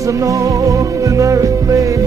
is an ordinary thing.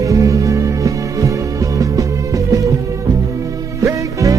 Take me,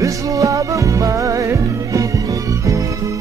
this love of mine,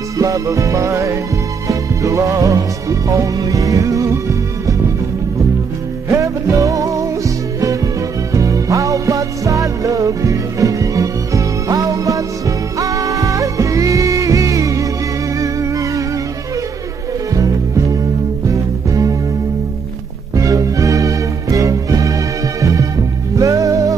this love of mine belongs to only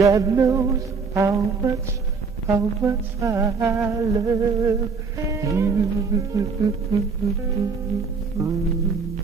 God knows how much, how much I love you.